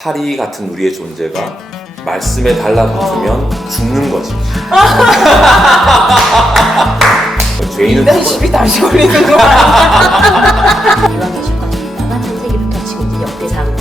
파리 같은 우리의 존재가 말씀에 달라붙으면 죽는 거지. 죄인은 죽어. 인간십이 다시 걸리는 거 아니야? 이와 계실 것입니다만 창세기부터 지금 이제 역대상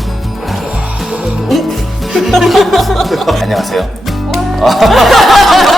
이렇게 안녕하세요.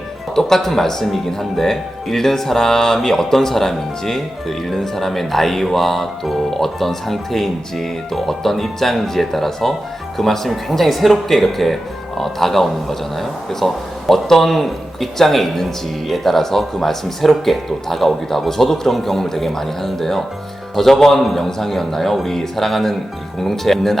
똑같은 말씀이긴 한데 읽는 사람이 어떤 사람인지 그 읽는 사람의 나이와 또 어떤 상태인지 또 어떤 입장인지에 따라서 그 말씀이 굉장히 새롭게 이렇게 어, 다가오는 거잖아요. 그래서 어떤 입장에 있는지에 따라서 그 말씀이 새롭게 또 다가오기도 하고 저도 그런 경험을 되게 많이 하는데요. 저저번 영상이었나요? 우리 사랑하는 이 공동체에 있는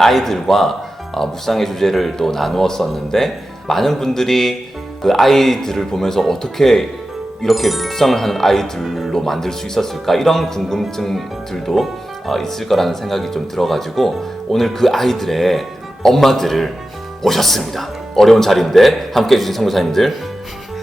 아이들과 어, 묵상의 주제를 또 나누었었는데 많은 분들이 그 아이들을 보면서 어떻게 이렇게 묵상을 하는 아이들로 만들 수 있었을까 이런 궁금증들도 어, 있을 거라는 생각이 좀 들어가지고 오늘 그 아이들의 엄마들을 모셨습니다. 어려운 자리인데 함께 해주신 선교사님들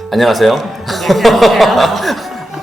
안녕하세요.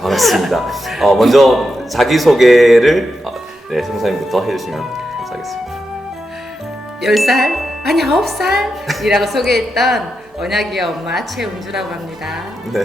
반갑습니다. 어, 먼저 자기 소개를 어, 네 선교사님부터 해주시면 감사하겠습니다. 10살? 아니 9살이라고 소개했던 언약이의 엄마 최은주라고 합니다. 네.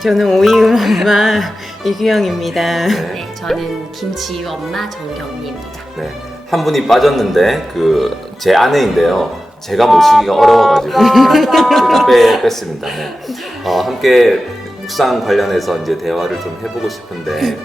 저는 오이음 엄마 이규영입니다. 네. 네, 저는 김지유 엄마 정경미입니다. 네. 한 분이 빠졌는데 그 제 아내인데요. 제가 모시기가 어려워가지고 일단 빼, 뺐습니다. 네. 어, 함께 묵상 관련해서 이제 대화를 좀 해보고 싶은데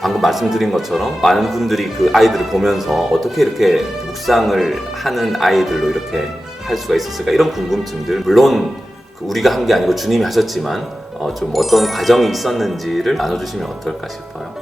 방금 말씀드린 것처럼 많은 분들이 그 아이들을 보면서 어떻게 이렇게 묵상을 하는 아이들로 이렇게 할 수가 있었을까 이런 궁금증들 물론 그 우리가 한 게 아니고 주님이 하셨지만 어, 좀 어떤 과정이 있었는지를 나눠주시면 어떨까 싶어요.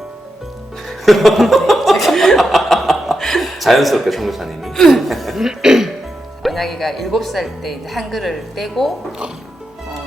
자연스럽게 성교사님이 언약이가 7살 때 이제 한글을 떼고 어,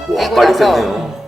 와 떼고 빨리 나서 뺐네요.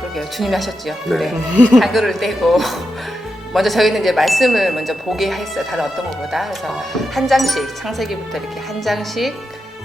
그러게요. 주님이 하셨죠. 네. 네. 한글을 떼고 먼저 저희는 이제 말씀을 먼저 보게 했어요. 다른 어떤 것보다. 그래서 아. 한 장씩 창세기부터 이렇게 한 장씩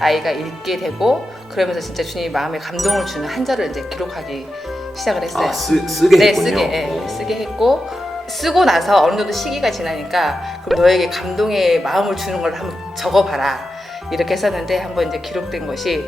아이가 읽게 되고 그러면서 진짜 주님이 마음에 감동을 주는 한 절을 이제 기록하기 시작을 했어요. 아 쓰, 쓰게 네, 했군요. 쓰게, 예, 오. 쓰게 했고 쓰고 나서 어느 정도 시기가 지나니까 그럼 너에게 감동의 마음을 주는 걸 한번 적어봐라 이렇게 했었는데 한번 이제 기록된 것이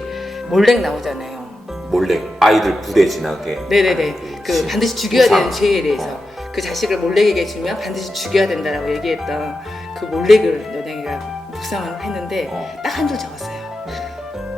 몰렉 나오잖아요. 몰래 아이들 부대 지나게. 네네네. 그 시- 반드시 죽여야 우상. 되는 죄에 대해서 어. 그 자식을 몰렉에게 주면 반드시 죽여야 된다라고 얘기했던 그 몰렉을 연행이가 묵상을 했는데 어. 딱한 줄 적었어요.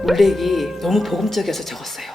몰렉이 너무 복음적이어서 적었어요.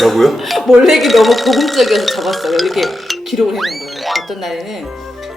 뭐라고요? 몰렉이 너무 복음적이어서 적었어요. 이렇게 기록을 해놓은 거예요. 어떤 날에는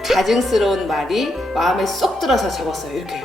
가증스러운 말이 마음에 쏙 들어서 적었어요. 이렇게.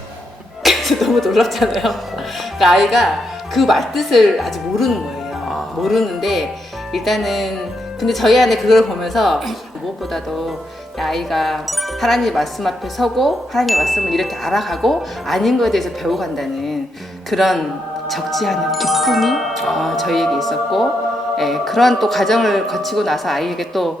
그래서 너무 놀랍잖아요. 그러니까 아이가 그 말뜻을 아직 모르는 거예요. 아. 모르는데 일단은 근데 저희 안에 그걸 보면서 무엇보다도 아이가 하나님 말씀 앞에 서고 하나님 말씀을 이렇게 알아가고 아닌 거에 대해서 배워간다는 그런 적지 않은 기쁨이 어, 저희에게 있었고 예, 그런 또 과정을 거치고 나서 아이에게 또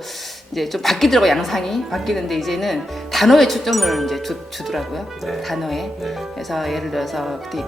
이제 좀 바뀌더라고 요 양상이 바뀌는데 이제는 단어에 초점을 이제 주, 주더라고요 네. 단어에 네. 그래서 예를 들어서 그때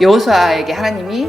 여호수아에게 하나님이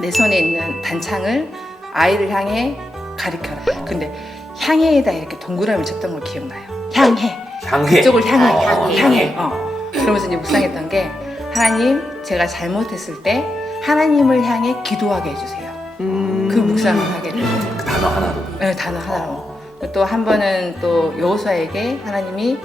내 손에 있는 단창을 아이를 향해 가리켜라. 근데 향해에다 이렇게 동그라미 쳤던 걸 기억나요. 향해. 향해. 그쪽을 향해. 어. 향해. 향해. 어. 그러면서 이제 묵상했던 게 하나님 제가 잘못했을 때 하나님을 향해 기도하게 해주세요. 음. 그 묵상을 하게 돼요. 그 단어 하나로. 네, 단어 하나로. 또 한 번은 또 여호수아에게 하나님이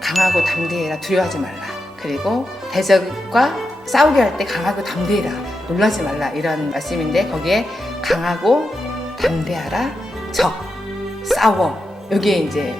강하고 담대해라 두려워하지 말라. 그리고 대적과 싸우게 할 때 강하고 담대해라 놀라지 말라 이런 말씀인데 거기에 강하고 담대하라 적 싸워 여기에 이제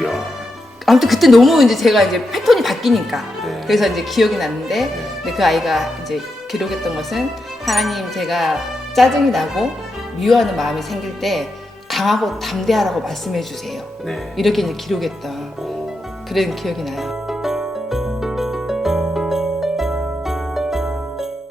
이야. 아무튼 그때 너무 이제 제가 이제 패턴이 바뀌니까 네. 그래서 이제 기억이 났는데 네. 근데 그 아이가 이제 기록했던 것은 하나님 제가 짜증이 나고 미워하는 마음이 생길 때 강하고 담대하라고 말씀해 주세요. 네. 이렇게 이제 기록했던 오. 그런 기억이 나요.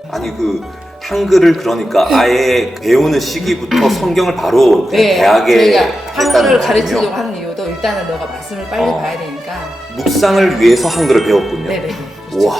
아니 그 한글을 그러니까 아예 배우는 시기부터 성경을 바로 그냥 네, 대학에 저희가 했다는 한글을 거군요. 가르치려고 하는 이유도 일단은 너가 말씀을 빨리 어. 봐야 되니까. 묵상을 위해서 한글을 배웠군요. 네네. 와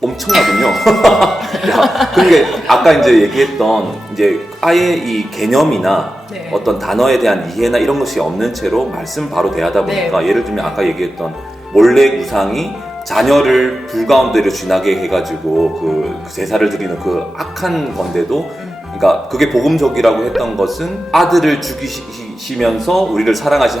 엄청나군요. 야, 근데 아까 이제 얘기했던 이제 아예 이 개념이나 네. 어떤 단어에 대한 이해나 이런 것이 없는 채로 말씀 바로 대하다 보니까 네. 예를 들면 아까 얘기했던 몰래 구상이 자녀를 불가운데로 쥐나게 해가지고 그, 그 제사를 드리는 그 악한 건데도 그러니까 그게 복음적이라고 했던 것은 아들을 죽이시면서 우리를 사랑하신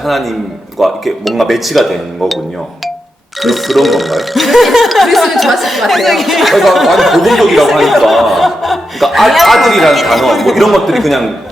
하나님과 이렇게 뭔가 매치가 되는 거군요. 그, 그런 건가요? 그랬으면 좋았을 것 같아요. 그러니까 아니 복음적이라고 하니까 그러니까 아, 아들이라는 단어 뭐 이런 것들이 그냥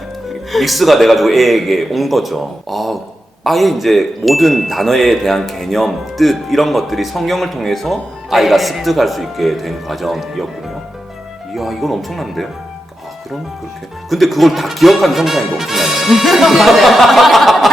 믹스가 돼가지고 애에게 온 거죠. 아 아예 이제 모든 단어에 대한 개념, 뜻 이런 것들이 성경을 통해서 아이가 네. 습득할 수 있게 된 과정이었군요. 이야 이건 엄청난데요. 아 그럼 그렇게 근데 그걸 다 기억하는 성장이 엄청나네요.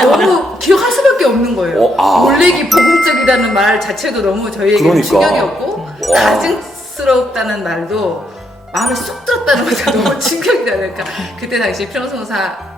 너무 기억할 수밖에 없는 거예요. 어, 아. 몰래기 복음적이라는 말 자체도 너무 저희에게 그러니까. 충격이었고 와. 가증스럽다는 말도 마음에 쏙 들었다는 것도 너무 충격이다. 그러니까 그때 당시 평성사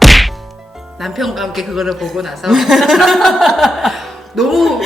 남편과 함께 그거를 보고 나서 너무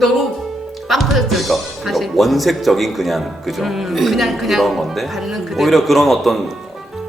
너무 빵 터졌죠. 그러니까, 사실. 그러니까 원색적인 그냥 그죠 음, 그냥 그냥 그런 건데 받는 그대로. 오히려 그런 어떤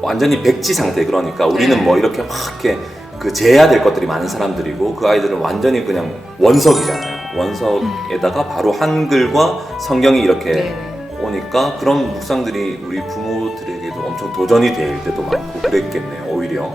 완전히 백지 상태 그러니까 우리는 네. 뭐 이렇게 막 이렇게 그 재야 될 것들이 많은 사람들이고 그 아이들은 완전히 그냥 원석이잖아요. 원석에다가 바로 한글과 성경이 이렇게 네. 오니까 그런 묵상들이 우리 부모들에게도 엄청 도전이 될 때도 많고 그랬겠네요. 오히려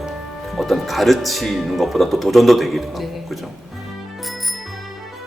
어떤 가르치는 것보다 또 도전도 되기도 하고 네. 그죠?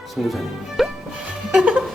송 교사님.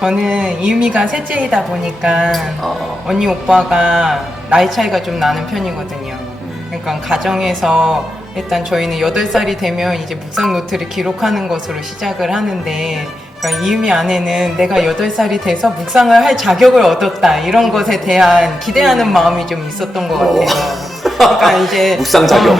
저는 이유미가 셋째이다 보니까 아, 언니 오빠가 나이 차이가 좀 나는 편이거든요. 음. 그러니까 가정에서 일단 저희는 8살이 되면 이제 묵상 노트를 기록하는 것으로 시작을 하는데 그러니까 이유미 안에는 내가 8살이 돼서 묵상을 할 자격을 얻었다 이런 것에 대한 기대하는 마음이 좀 있었던 것 같아요. 그러니까 이제 묵상 자격 어,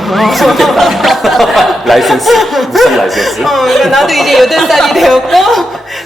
있겠다. 라이센스 묵상 라이센스. 어, 그러니까 나도 이제 8살이 되었고,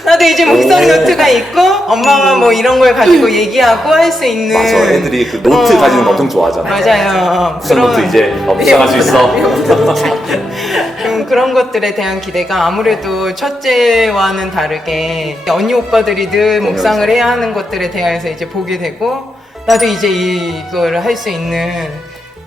나도 이제 묵상 오. 노트가 있고, 엄마가 뭐 이런 걸 가지고 얘기하고 할 수 있는. 맞아 애들이 그 노트 어. 가지는 거 엄청 좋아하잖아. 맞아요. 묵상 노트 이제 어, 묵상할 수 있어. 좀 그런 것들에 대한 기대가 아무래도 첫째와는 다르게 언니 오빠들이 늘. 묵상을 해야 하는 것들에 대해서 이제 보게 되고, 나도 이제 이걸 할 수 있는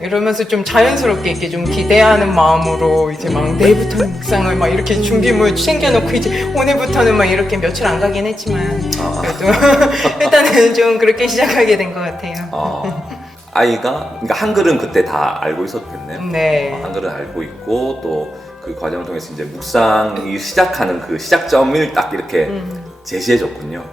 이러면서 좀 자연스럽게 이렇게 좀 기대하는 마음으로 이제 막 내일부터는 묵상을 막 이렇게 준비물 챙겨놓고 이제 오늘부터는 막 이렇게 며칠 안 가긴 했지만 아. 그래도 일단은 좀 그렇게 시작하게 된 것 같아요. 어, 아이가 그러니까 한글은 그때 다 알고 있었겠네요. 네. 어, 한글은 알고 있고 또 그 과정을 통해서 이제 묵상이 시작하는 그 시작점을 딱 이렇게 음. 제시해줬군요.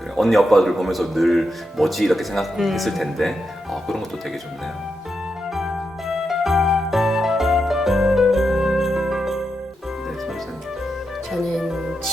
그래, 언니 오빠들을 보면서 늘 뭐지 이렇게 생각했을 음. 텐데 아, 그런 것도 되게 좋네요.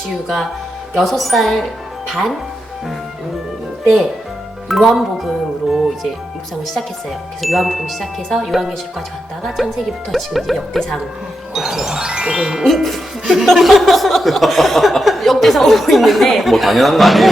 지우가 6살 반 음. 음, 때 요한복음으로 이제 묵상을 시작했어요. 그래서 요한복음 시작해서 요한계시록까지 갔다가 창세기부터 지금 이제 역대상 이렇게 오고 역대상 오고 있는데 뭐 당연한 거 아니에요?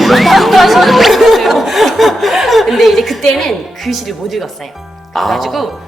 이런. 근데 이제 그때는 글씨를 못 읽었어요. 그래가지고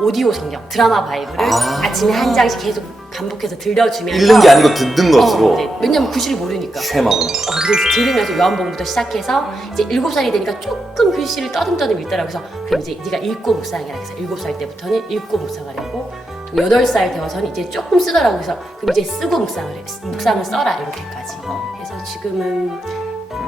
오디오 성경 드라마 바이블을 아. 아. 침에한 장씩 계속 반복해서 들려주면서 읽는 게 아니고 듣는 것으로 어, 네. 왜냐면 글씨를 모르니까. 쉐마구나. 어, 그래서 들으면서 요한복음부터 시작해서 이제 일곱 살이 되니까 조금 글씨를 떠듬떠듬 읽더라고 그래서 그럼 이제 네가 읽고 묵상해라 그래서 일곱 살 때부터는 읽고 묵상하려고 그리고 여덟 살 되어서는 이제 조금 쓰더라고 그래서 그럼 이제 쓰고 묵상을 해 묵상을 써라 이렇게까지 어. 해서 지금은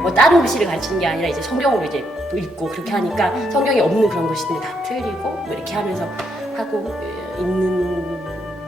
뭐 다른 글씨를 가르치는 게 아니라 이제 성경으로 이제 읽고 그렇게 하니까 성경에 없는 그런 글씨들을 다 틀리고 뭐 이렇게 하면서 하고 있는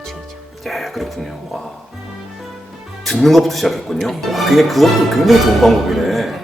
중이죠. 네, 그렇군요. 와. 듣는 것부터 시작했군요. 와, 그냥 그것도 굉장히 좋은 방법이네.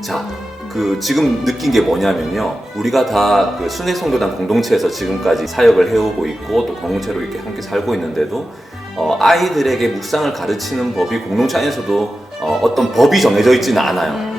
자, 그 지금 느낀 게 뭐냐면요. 우리가 다 그 순회성교단 공동체에서 지금까지 사역을 해오고 있고 또 공동체로 이렇게 함께 살고 있는데도 어, 아이들에게 묵상을 가르치는 법이 공동체 안에서도 어, 어떤 법이 정해져 있지는 않아요.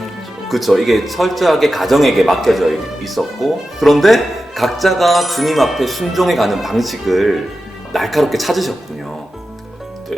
그렇죠. 이게 철저하게 가정에게 맡겨져 있었고 그런데 각자가 주님 앞에 순종해 가는 방식을 날카롭게 찾으셨군요.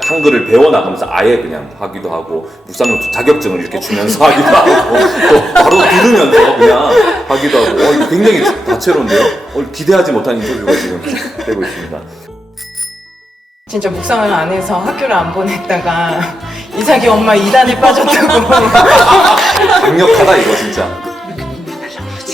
한글을 배워 나가면서 아예 그냥 하기도 하고 묵상노트 자격증을 이렇게 주면서 하기도 하고 또 바로 들으면서 그냥 하기도 하고 어, 굉장히 다채로운데요. 어, 기대하지 못한 인터뷰가 지금 되고 있습니다. 진짜 묵상을 안 해서 학교를 안 보냈다가 이삭이 엄마 이단에 빠졌다고 강력하다 이거 진짜.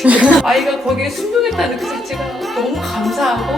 아이가 거기에 순종했다는 그 자체가 너무 감사하고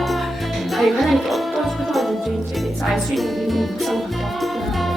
아이가 하나님께 어떤 소중한 존재인지에 대해서 알수 있는 게 묵상밖에.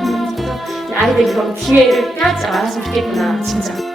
그래서 아이들 그런 기회를 빼앗지 않았으면 좋겠구나, 진짜.